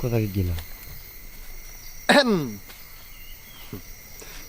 কোথায় গেলাম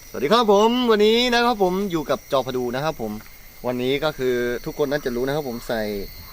สวัสดีครับผมวันนี้นะครับผมอยู่กับจอพดูนะครับผมวันนี้ก็คือทุกคนน่าจะรู้นะครับผมใส่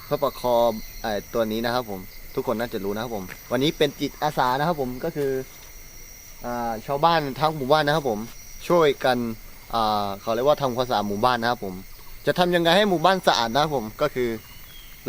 พระประคอไอตัวนี้นะครับผมทุกคนน่าจะรู้นะครับผม วันนี้เป็นจิตอาสานะครับผมก็คืออ่าชาวบ้านทั้งหมู่บ้านนะครับผมช่วยกันอ่าเขาเรียกว่าทำความสะอาดหมู่บ้านนะครับผม จะทำยังไงให้หมู่บ้านสะอาดนะครับผมก็คือ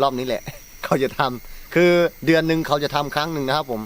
รอบนี้แหละ เขาจะทำ คือเดือนหนึ่งเขาจะทำครั้งหนึ่งนะครับผม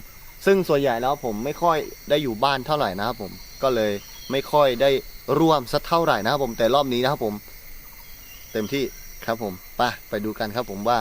ซึ่งส่วนใหญ่แล้วผมไม่ค่อยได้อยู่บ้านเท่าไหร่นะครับผมก็เลยไม่ค่อยได้ร่วมสักเท่าไหร่นะครับผมแต่รอบนี้นะครับผม เต็มที่ครับผมไปไปดูกันครับผมว่า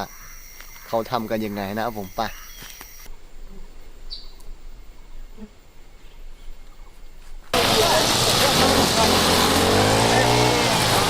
เขาทำกันยังไงนะครับผมไป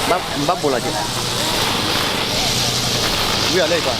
บับบับบุหรี่จิเวียเลยก่อน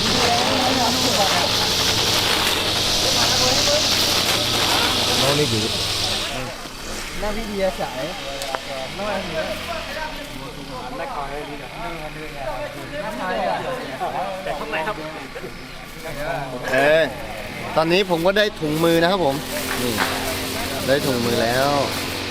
น้องนี่อยู่หน้าพี่เบียร์สายหน้าเนื้อแต่ข้างในครับเออตอนนี้ผมก็ได้ถุงมือนะครับผมนี่ได้ถุงมือแล้ว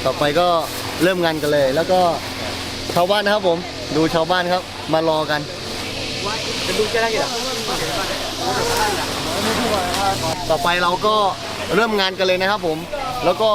ต่อไปก็เริ่มงานกันเลย แล้วก็ชาวบ้านนะครับผม ดูชาวบ้านครับ มารอกันจะดูแค่ไหนกันต่อไปเราก็ เริ่มงานกันเลยนะครับผมแล้วก็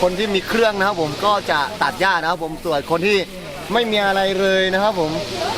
คนที่มีเครื่องนะครับผมก็จะตัดหญ้านะครับผมส่วนคนที่ไม่มีอะไรเลยนะครับผม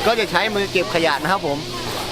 ก็จะใช้มือเก็บขยะนะครับผม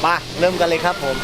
ไปเริ่มกันเลยครับผม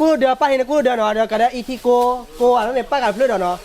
กูเดือป้าเห็นกูเดือเนาะเดือกันได้อีทีโกโกอะแล้วเนี่ยป้ากันเพื่อนเนาะ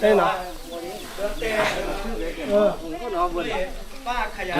เอ้เนาะเออ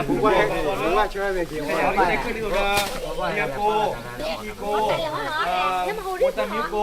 ผมว่าผมว่าช่วยไปเกี่ยวว่าในคืนนี้เราเบียโกอีโกเอ่อโอตามิโก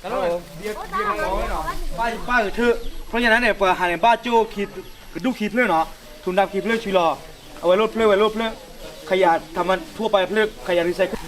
แล้วเบียเบียโกเนาะป้าป้าเธอเพราะฉะนั้นเนี่ยเปิดหาเนี่ยป้าโจคิดดูคิดเลยเนาะทุนดำคิดเลยชิลอเอาไว้รถเพลไว้รถเพลขยะทำมันทั่วไปเพลขยะรีไซเคิล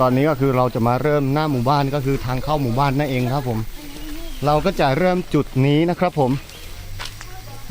ตอนนี้ก็คือเราจะมาเริ่มหน้าหมู่บ้านก็คือทางเข้าหมู่บ้านนั่นเองครับผม เราก็จะเริ่มจุดนี้นะครับผม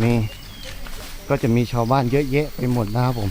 นี่ก็จะมีชาวบ้านเยอะแยะไปหมดนะครับผม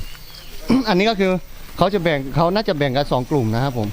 อันนี้ก็คือเขาจะแบ่งเขาน่าจะแบ่งกันสองกลุ่มนะครับผม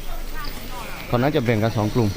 เขาน่าจะแบ่งกันสองกลุ่ม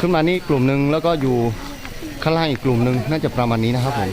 ขึ้นมานี่กลุ่มหนึ่งแล้วก็อยู่ข้างล่างอีกกลุ่มหนึ่งน่าจะประมาณนี้นะครับผม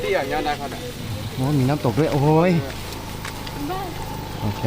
ที่อย่างนี้ได้ครับ โอ้มีน้ำตกด้วยโอ้ยโอเค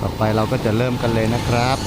ต่อไปเราก็จะเริ่มกันเลยนะครับ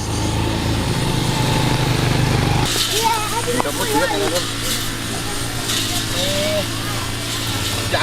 家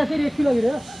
क्या तेरी अच्छी लग रही है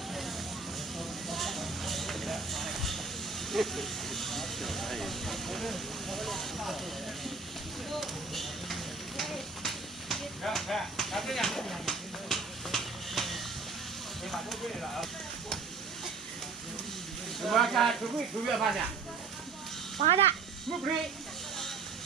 맞아. 무프리.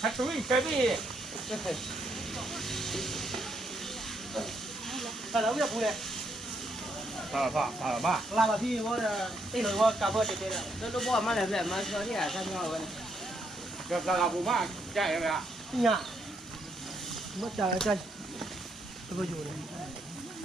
하트윙 개비. 자, 나오야 보래. ล่าลาพี่ว่าตีหรืว่ากับเบอร์เด็ดๆอะแล้วลูกบอมาแหลมๆมาเชื่อที่อาจารย์เอาเลยเก็กราบุมากใช่ไหมอะเนี่ยเมื่อจ่ายอาจารย์ตัวอยู่เนี่ย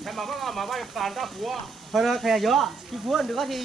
ใครมาก็มาไหว้การลตาผัวเพราะเราแค่เยอะพี่ผัวนหรือก็ที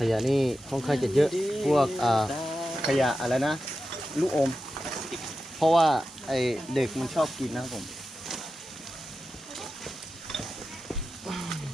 ขยะนี่ค่อนข้างจะเยอะพวกอ่าขยะอะไรนะ ลูกอม เพราะว่าไอเด็กมันชอบกินนะครับผม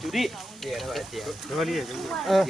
จุดิเออ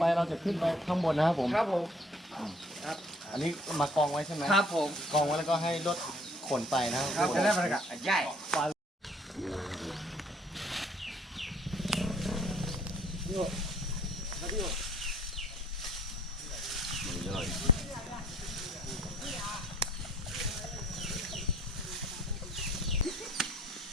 ไปเราจะขึ้นไปข้างบนนะครับผมครับผมอันนี้มากองไว้ใช่ไหมครับผมกองไว้แล้วก็ให้รถขนไปนะครับครับจะได้บรรยากาศใหญ่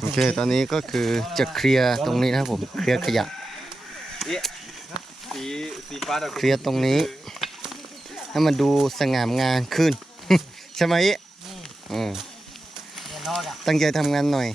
โอเค ตอนนี้ก็คือจะเคลียร์ตรงนี้นะครับผม เคลียร์ขยะสีสีฟ้าดอกเคลียร์ตรงนี้ ให้มันดูสง่ามงามขึ้น ใช่ไหมอีอืมตั้งใจทำงานหน่อย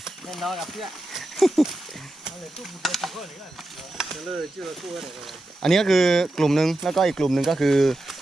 อันนี้ก็คือกลุ่มหนึ่งแล้วก็อีกกลุ่มหนึ่งก็คือ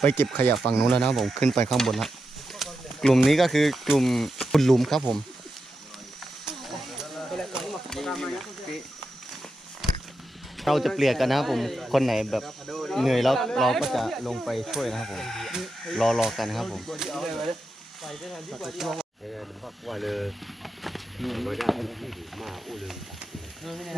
ไปเก็บขยะฝั่งนู้นแล้วนะครับผมขึ้นไปข้างบนแล้วกลุ่มนี้ก็คือกลุ่มคุณหลุมครับผม เราจะเปลี่ยนกันนะครับผมคนไหนแบบเหนื่อยแล้วเราก็จะลงไปช่วยนะครับผมรอรอกันนะครับผม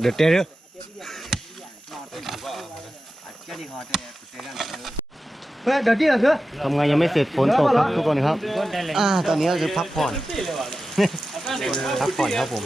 เดี๋ยวเตะเด้อ ทำงานยังไม่เสร็จฝนตกครับทุกคนครับอ่าตอนนี้ก็คือพักผ่อนพักผ่อนครับผม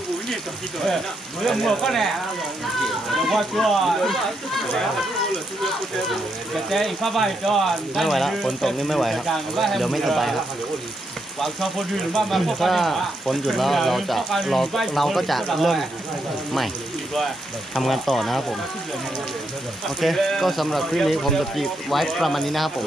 เมื่อเมื่อก็แหละว่าตัวจะแจ้งข้าไปก่อนไม่ไหวแล้วฝนตกนี่ไม่ไหวครับเดี๋ยวไม่สบายครับ หวังชอบคนอื่นว่ามาพวกถ้าฝนหยุดแล้วเราจะเราเราก็จะเริ่มใหม่ทำงานต่อนะครับผมโอเค ก็สำหรับคลิปนี้ผมจะปีไว้ประมาณนี้นะครับผม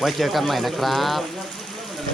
ไว้เจอกันใหม่นะครับ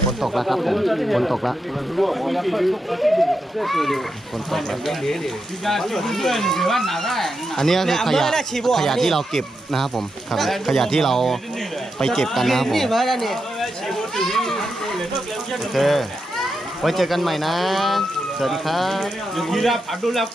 ฝนตกแล้วครับผมฝนตกแล้วฝนตกแล้วอันนี้ก็คือขยะขยะที่เราเก็บนะครับผมครับขยะที่เรา ไปเก็บกันนะครับผมนี่มาแล้วนี่โอเคไว้เจอกันใหม่นะ สวัสดีครับ